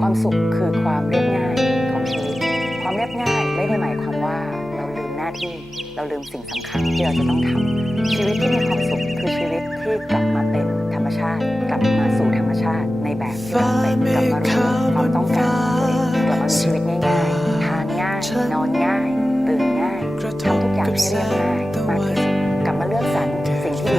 ความสุขคือความเรียบง่ายของชีวิต ความเรียบง่ายไม่ได้หมายความว่าเราลืมหน้าที่ เราลืมสิ่งสำคัญที่เราจะต้องทำชีวิตที่มีความสุขคือชีวิตที่กลับมาเป็นธรรมชาติ กลับมาสู่ธรรมชาติในแบบที่เราเป็นกลับมารู้ความต้องการตัวเองกลับมาชีวิตง่ายๆทานง่ายนอนง่าย ตื่นง่ายทำทุกอย่างให้เรียบง่ายมากที่สุดกลับมาเลือกสรรสิ่งที่ดี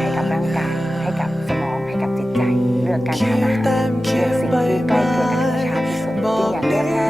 ให้กับร่างกายให้กับสมองให้กับจิตใจ เลือกการทานอาหารเลือกสิ่งที่ใกล้เคียงกัน Đi.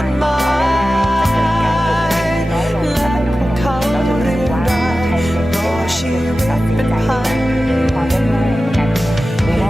ต้นไม้และเขาเรียกได้รอชีวิตเป็นพัน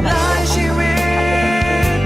ได้ชีวิต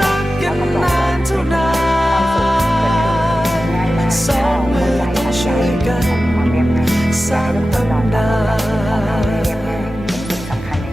รักกันนานเท่านานสองมือต้องช่วยกันสร้างตำนาน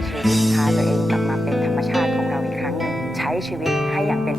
ชีวิตพาตัวเองกลับมาเป็นธรรมชาติของเราอีกครั้งหนึ่งใช้ชีวิตให้อย่างเป็น